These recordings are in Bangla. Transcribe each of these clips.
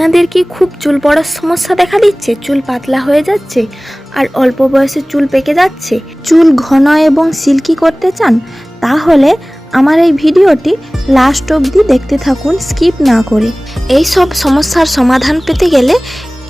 আপনাদের কি খুব চুল পড়ার সমস্যা দেখা দিচ্ছে, চুল পাতলা হয়ে যাচ্ছে, আর অল্প বয়সে চুল পেকে যাচ্ছে। চুল ঘন এবং সিল্কি করতে চান, তাহলে আমার এই ভিডিওটি লাস্ট অবধি দেখতে থাকুন স্কিপ না করে। এই সব সমস্যার সমাধান পেতে গেলে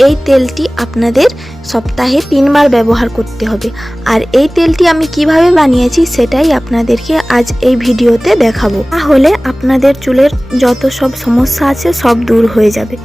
এই তেলটি আপনাদের সপ্তাহে তিনবার ব্যবহার করতে হবে। আর এই তেলটি আমি কীভাবে বানিয়েছি সেটাই আপনাদেরকে আজ এই ভিডিওতে দেখাবো। তাহলে আপনাদের চুলের যত সব সমস্যা আছে সব দূর হয়ে যাবে।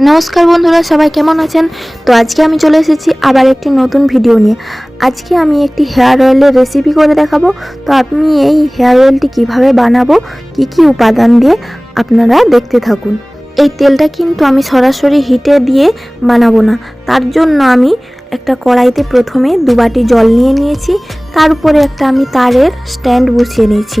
নমস্কার বন্ধুরা, সবাই কেমন আছেন? তো আজকে আমি চলে এসেছি আবার একটি নতুন ভিডিও নিয়ে। আজকে আমি একটি হেয়ার অয়েলের রেসিপি করে দেখাবো। তো আপনি এই হেয়ার অয়েলটি কীভাবে বানাবো, কি কি উপাদান দিয়ে আপনারা দেখতে থাকুন। এই তেলটা কিন্তু আমি সরাসরি হিটে দিয়ে বানাবো না। তার জন্য আমি একটা কড়াইতে প্রথমে দু বাটি জল নিয়ে নিয়েছি। তার উপরে একটা আমি তারের স্ট্যান্ড বসিয়ে নিয়েছি।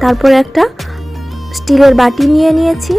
তারপরে একটা স্টিলের বাটি নিয়ে নিয়েছি।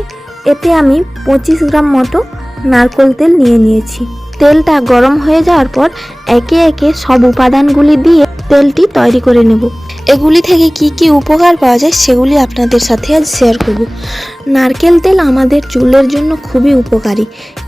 এতে আমি পঁচিশ গ্রাম মতো নারকোল তেল নিয়ে নিয়েছি। তেলটা গরম হয়ে যাওয়ার পর একে একে সব উপাদানগুলি দিয়ে তেলটি তৈরি করে নেব। এগুলি থেকে কি কি উপকার পাওয়া যায় সেগুলি আপনাদের সাথে আজ শেয়ার করব। নারকেল তেল আমাদের চুলের জন্য খুবই উপকারী।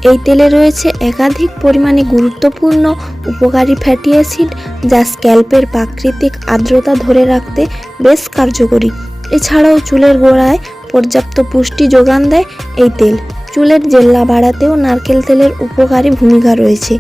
এই তেলে রয়েছে একাধিক পরিমাণে গুরুত্বপূর্ণ উপকারী ফ্যাটি অ্যাসিড যা স্ক্যাল্পের প্রাকৃতিক আর্দ্রতা ধরে রাখতে বেশ কার্যকরী। এছাড়াও চুলের গোড়ায় পর্যাপ্ত পুষ্টি যোগান দেয় এই তেল। চুলের জেল্লা বাড়াতেও নারকেল তেলের উপকারী ভূমিকা রয়েছে।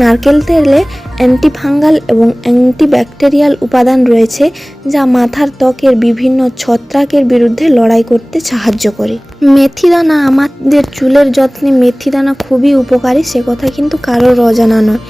নারকেল তেলে অ্যান্টিফাঙ্গাল এবং অ্যান্টিব্যাকটেরিয়াল উপাদান রয়েছে, যা মাথার ত্বকের বিভিন্ন ছত্রাকের বিরুদ্ধে লড়াই করতে সাহায্য করে। মেথি দানা আমাদের চুলের যত্নে মেথি দানা খুবই উপকারী, সে কথা কিন্তু কারোর অজানা নয়।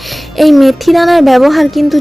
এই মেথি দানার ব্যবহার কিন্তু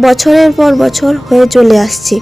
বছরের পর বছর হয়ে চলে আসছে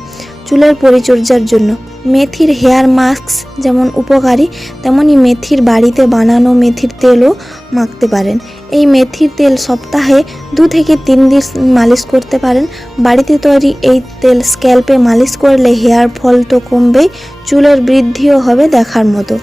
চুলের পরিচর্যার জন্য। মেথির হেয়ার মাস্ক যেমন উপকারী তেমনই মেথির বাড়িতে বানানো মেথির তেলও মাখতে পারেন। এই মেথির তেল সপ্তাহে দু থেকে তিন দিন মালিশ করতে পারেন। বাড়িতে তৈরি এই তেল স্ক্যাল্পে মালিশ করলে হেয়ার ফল তো কমবেই, চুলের বৃদ্ধিও হবে দেখার মতো।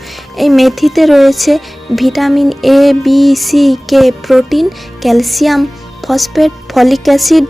এই মেথিতে রয়েছে vitamin A B C K protein, calcium, phosphate, folic acid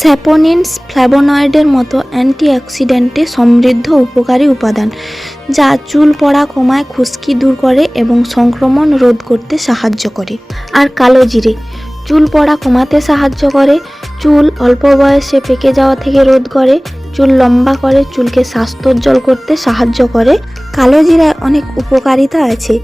saponins ফ্ল্যাবোনয়েডের মতো অ্যান্টিঅক্সিডেন্টে সমৃদ্ধ উপকারী উপাদান, যা চুল পড়া কমায় খুশকি দূর করে এবং সংক্রমণ রোধ করতে সাহায্য করে। আর কালো জিরে, চুল পড়া কমাতে সাহায্য করে, চুল অল্প বয়সে পেকে যাওয়া থেকে রোধ করে, চুল লম্বা করে চুলকে স্বাস্থ্যোজ্জ্বল করতে সাহায্য করে। কালো জিরায় অনেক উপকারিতা আছে,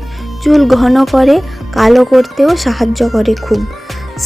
চুল ঘন করে কালো করতেও সাহায্য করে খুব।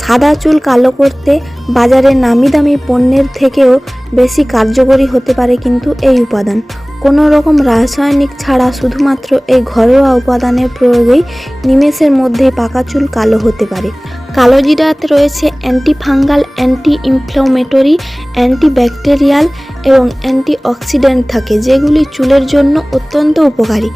সাদা চুল কালো করতে বাজারে নামি দামি পণ্যের থেকেও বেশি কার্যকরী হতে পারে কিন্তু এই উপাদান। কোনো রকম রাসায়নিক ছাড়া শুধুমাত্র এই ঘরোয়া উপাদানের প্রয়োগেই নিমেষের মধ্যে পাকা চুল কালো হতে পারে। কালো জিরাতে রয়েছে অ্যান্টিফাঙ্গাল অ্যান্টি ইনফ্লামেটরি অ্যান্টিব্যাকটেরিয়াল এবং অ্যান্টিঅক্সিডেন্ট থাকে, যেগুলি চুলের জন্য অত্যন্ত উপকারী।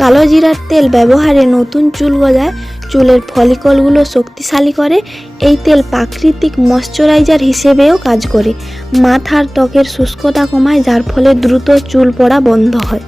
কালো জিরার তেল ব্যবহারে নতুন চুল গজায়, চুলের ফলিকলগুলো শক্তিশালী করে, এই তেল প্রাকৃতিক ময়শ্চারাইজার হিসেবেও কাজ করে। মাথার ত্বকের শুষ্কতা কমায়, যার ফলে দ্রুত চুল পড়া বন্ধ হয়।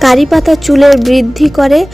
কারি পাতা চুলের বৃদ্ধি করে,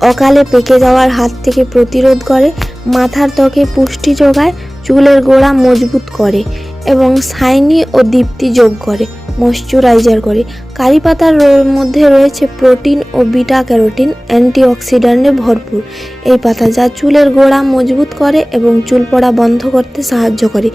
অকালে পেকে যাওয়ার হাত থেকে প্রতিরোধ করে, মাথার ত্বকে পুষ্টি যোগায়, চুলের গোড়া মজবুত করে এবং শাইনি ও দীপ্তি যোগ করে। ময়শ্চারাইজার করে। কারি পাতার মধ্যে রয়েছে প্রোটিন ও বিটা ক্যারোটিন অ্যান্টিঅক্সিডেন্টে ভরপুর। এই পাতা যা চুলের গোড়া মজবুত করে এবং চুল পড়া বন্ধ করতে সাহায্য করে।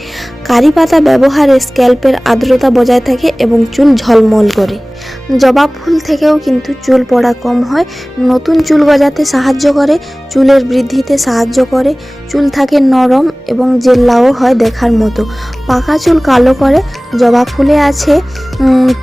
কারি পাতা ব্যবহারে স্ক্যাল্পের আর্দ্রতা বজায় থাকে এবং চুল ঝলমল করে। জবা ফুল থেকেও কিন্তু চুল পড়া কম হয়। নতুন চুল গজাতে সাহায্য করে, চুলের বৃদ্ধিতে সাহায্য করে। চুল থাকে নরম এবং জেল্লাও হয় দেখার মতো। পাকা চুল কালো করে, জবা ফুলে আছে।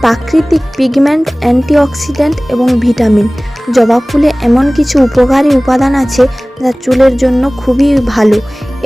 প্রাকৃতিক পিগমেন্ট, অ্যান্টিঅক্সিডেন্ট এবং ভিটামিন। জবা ফুলে এমন কিছু উপকারী উপাদান আছে যা চুলের জন্য খুবই ভালো।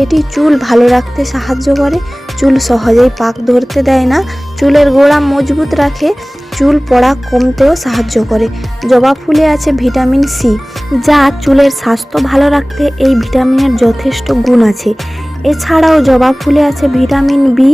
এটি চুল ভালো রাখতে সাহায্য করে, চুল সহজেই পাক ধরতে দেয় না, চুলের গোড়া মজবুত রাখে, চুল পড়া কমতেও সাহায্য করে। জবা ফুলে আছে ভিটামিন সি যা চুলের স্বাস্থ্য ভালো রাখতে এই ভিটামিনের যথেষ্ট গুণ আছে। এছাড়াও জবা ফুলে আছে ভিটামিন বি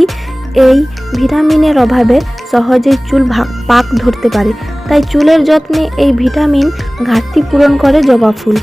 এই ভিটামিনের অভাবে সহজেই চুল পাক ধরতে পারে। তাই চুলের যত্নে এই ভিটামিন ঘাটতি পূরণ করে জবা ফুল।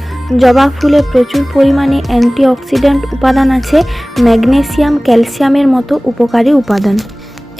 জবা ফুলে প্রচুর পরিমাণে অ্যান্টিঅক্সিডেন্ট উপাদান আছে, ম্যাগনেসিয়াম, ক্যালসিয়ামের মতো উপকারী উপাদান।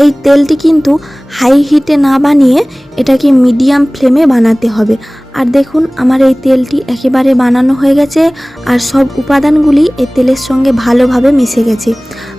এই তেলটি কিন্তু হাই হিটে না বানিয়ে এটাকে মিডিয়াম ফ্লেমে বানাতে হবে। আর দেখুন, আমার এই তেলটি একেবারে বানানো হয়ে গেছে আর সব উপাদানগুলি এই তেলের সঙ্গে ভালোভাবে মিশে গেছে।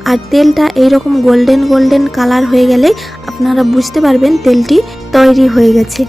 আর তেলটা এইরকম গোল্ডেন গোল্ডেন কালার হয়ে গেলে আপনারা বুঝতে পারবেন তেলটি তৈরি হয়ে গেছে।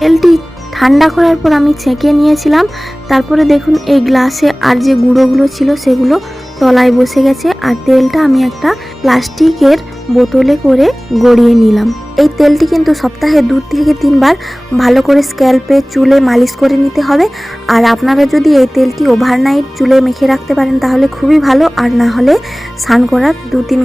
তেলটি ঠান্ডা করার পর আমি ছেঁকে নিয়েছিলাম। তারপরে দেখুন, এই গ্লাসে আর যে গুঁড়োগুলো ছিল সেগুলো তলায় বসে গেছে আর তেলটা আমি একটা প্লাস্টিকের বোতলে করে গড়িয়ে নিলাম। এই তেলটি কিন্তু সপ্তাহে দু থেকে তিনবার ভালো করে স্ক্যাল্পে চুলে মালিশ করে নিতে হবে। আর আপনারা যদি এই তেলটি ওভারনাইট চুলে মেখে রাখতে পারেন, তাহলে খুবই ভালো। আর না হলে স্নান করার দু তিন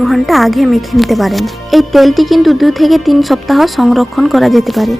ঘণ্টা আগে মেখে নিতে পারেন। এই তেলটি কিন্তু দু থেকে তিন সপ্তাহ সংরক্ষণ করা যেতে পারে।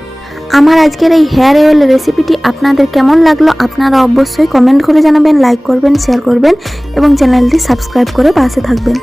আমার আজকের এই হেয়ার অয়েল রেসিপিটি আপনাদের কেমন লাগল আপনারা অবশ্যই কমেন্ট করে জানাবেন লাইক করবেন শেয়ার করবেন এবং চ্যানেলটি সাবস্ক্রাইব করে পাশে থাকবেন।